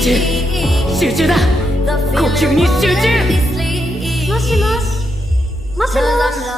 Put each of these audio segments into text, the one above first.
中。集中だ。呼吸に集中。もしもし。もしもし。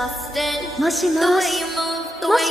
もしもし。もしもし。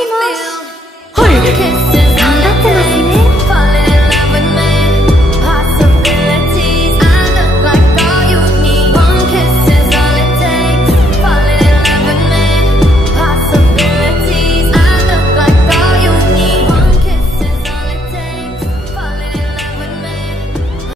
はい。